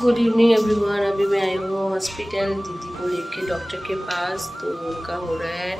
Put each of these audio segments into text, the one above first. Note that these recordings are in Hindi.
गुड इवनिंग एवरीवन अभी मैं आई हूँ हॉस्पिटल दीदी को लेके डॉक्टर के पास तो उनका हो रहा है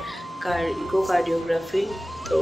इको कार्डियोग्राफी तो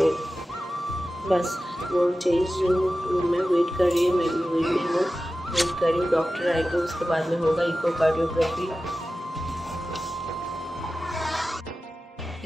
बस वो चेंज रूम में वेट कर रही है, मैं भी वेट में हूँ। वेट कर रही हूँ डॉक्टर आएँगे, उसके बाद में होगा इको कार्डियोग्राफी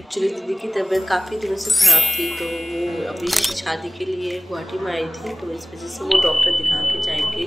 एक्चुअली दीदी की तबीयत काफ़ी दिनों से ख़राब थी तो वो अभी शादी के लिए गुवाहाटी में आई थी तो इस वजह से वो डॉक्टर दिखा के जाएँगे।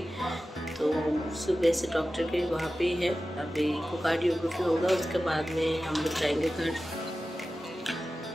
तो सुबह से डॉक्टर के वहाँ पे ही अभी कोकार्डियोग्राफी होगा, उसके बाद में हम लोग जाएँगे घर।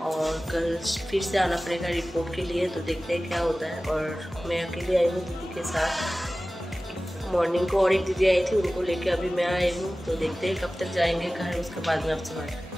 और कल फिर से आना पड़ेगा रिपोर्ट के लिए तो देखते हैं क्या होता है। और मैं अकेले आई हूँ दीदी के साथ। मॉर्निंग को और एक दीदी आई थी, उनको लेके अभी मैं आई हूँ तो देखते हैं कब तक जाएँगे घर, उसके बाद में आपसे बात करें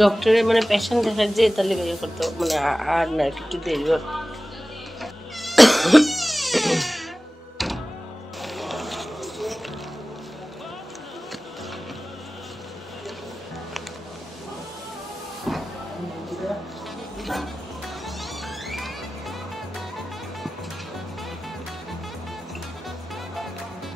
ডক্টরের মানে পেশেন্ট দেখার যে তাহলে বেরিয়ে করতো মানে আর না একটু দেরি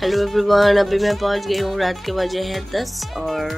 हेलो एवरीवन अभी मैं पहुँच गई हूँ, रात के बजे हैं दस और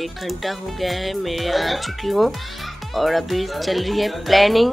एक घंटा हो गया है, मैं आ चुकी हूँ और अभी चल रही है प्लानिंग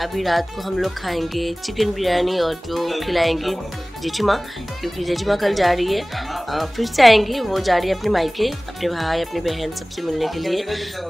अभी रात को हम लोग खाएँगे चिकन बिरयानी और जो खिलाएँगी जेजिमा क्योंकि जेजिमा कल जा रही है। आ, फिर से आएँगी वो जा रही है अपने मायके अपने भाई अपनी बहन सबसे मिलने के लिए।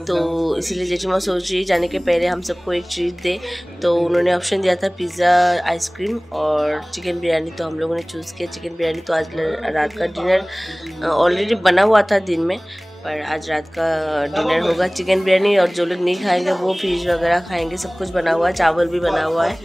तो इसीलिए जेजिमा सोच रही है जाने के पहले हम सबको एक चीज़ दे। तो उन्होंने ऑप्शन दिया था पिज़्ज़ा आइसक्रीम और चिकन बिरयानी। तो हम लोगों ने चूज़ किया चिकन बिरयानी। तो आज रात का डिनर ऑलरेडी बना हुआ था दिन में। पर आज रात का डिनर होगा, चिकन बिरयानी और जो लोग नहीं खाएँगे वो फ़िश वगैरह खाएँगे, सब कुछ बना हुआ है, चावल भी बना हुआ है।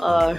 और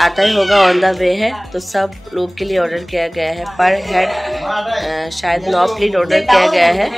आता ही होगा ऑन द वे है तो सब लोग के लिए ऑर्डर किया गया है। पर हेड शायद नौ प्लेट ऑर्डर किया गया है।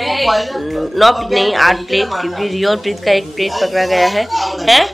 नौ प्लेट नहीं, आठ प्लेट क्योंकि रियो प्रीत का एक प्लेट पकड़ा गया है। हैं?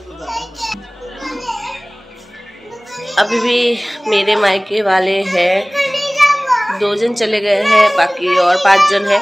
अभी भी मेरे मायके वाले हैं। दो जन चले गए हैं, बाकी और पाँच जन है।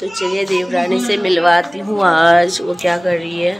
तो चलिए देवरानी से मिलवाती हूँ आज। वो क्या कर रही है?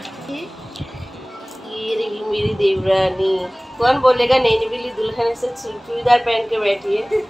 मेरी देवरानी। कौन बोलेगा नहीं निबिली दुल्हन से चूड़ीदार पहन के बैठी है?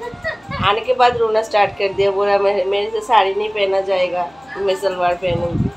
आने के बाद रोना स्टार्ट कर दिया। बोला मेरे से साड़ी नहीं पहना जाएगा मैं सलवार पहनूँगी।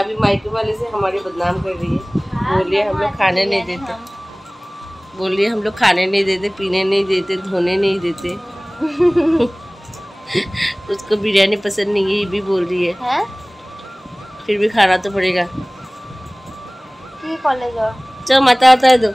अभी मायके वाले से हमारी बदनाम कर रही है। बोलिए, हम लोग खाने नहीं देते। बोलिए, हम लोग खाने नहीं देते, पीने नहीं देते, धोने नहीं देते। उसको बिरयानी पसंद नहीं है ये भी बोल रही है, है? फिर भी खाना तो पड़ेगा। चल मत आता है दो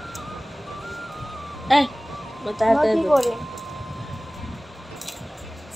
बताते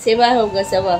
सेवा होगा सेवा।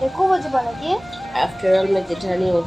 देखो मुझे बना दिए आफ्टर ऑल मैं जेठानी हूँ।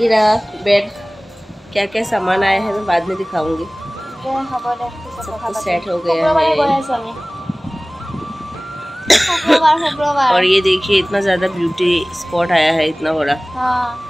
ये रहा बेड क्या क्या सामान आया है मैं बाद में दिखाऊँगी। सब कुछ सेट हो गया है। और ये देखिए इतना ज़्यादा ब्यूटी स्पॉट आया है इतना बड़ा। हाँ।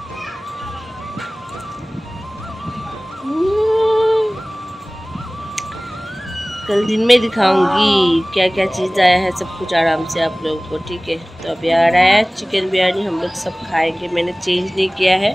कल दिन में दिखाऊँगी क्या क्या चीज़ आया है सब कुछ आराम से आप लोगों को ठीक है? तो अभी आ रहा है चिकन बिरयानी हम लोग सब खाएँगे। मैंने चेंज नहीं किया है।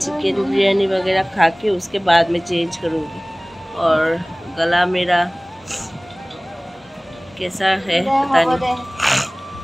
चिकन बिरयानी वगैरह खा के उसके बाद में चेंज करूँगी। और गला मेरा कैसा है पता नहीं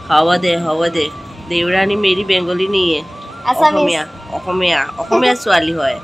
हवा दे हवा दे देवरानी मेरी बेंगोली नहीं है অসমীয়া অসমীয়া অসমীয়া ছোৱালী হয়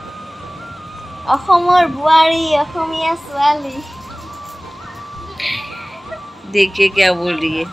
অসমৰ বোৱাৰী অসমীয়া ছোৱালী देखिए क्या बोल रही है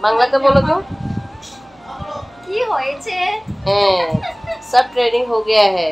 বাংলাতে বলো তো। কি হয়েছে? হ্যাঁ সব ট্রেনিং হয়ে गया है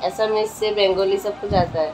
असम से बंगाली सब कुछ आता है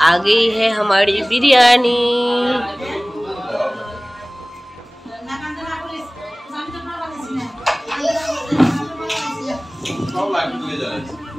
आ गई है हमारी बिरयानी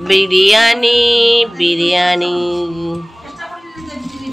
বিরিয়ানি বিরিয়ানি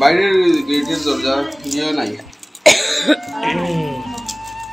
বাইরের গেটের দরজা ইয়ে নাই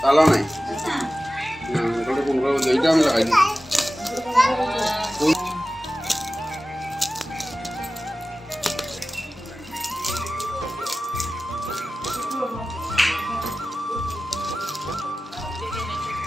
তালা নাই হুম, ওটা কোন করে এইটা আমি লাগাই দিই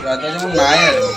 রাজা যেমন নাই আর কি।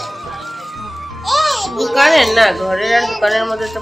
দোকানের না ঘরের আর দোকানের মধ্যে তো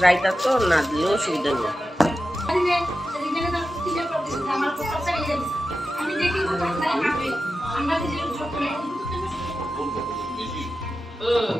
রাইতা তো না দিলেও অসুবিধা নেই। হুম,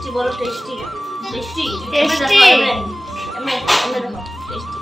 टेस्टी बोलो टेस्टी टेस्टी टेस्टी मैं मैं टेस्टी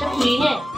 तो खुली है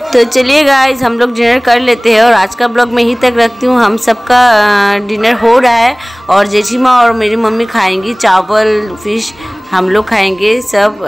तो चलिए गाइस हम लोग डिनर कर लेते हैं और आज का ब्लॉग मैं ही तक रखती हूँ। हम सबका डिनर हो रहा है और जेठीमा और मेरी मम्मी खाएँगी चावल फ़िश हम लोग खाएँगे सब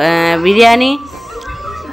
बिरयानी।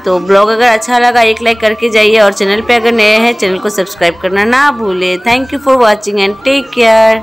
तो ब्लॉग अगर अच्छा लगा, एक लाइक करके जाइए और चैनल पे अगर नए हैं चैनल को सब्सक्राइब करना ना भूले। Thank you for watching and take care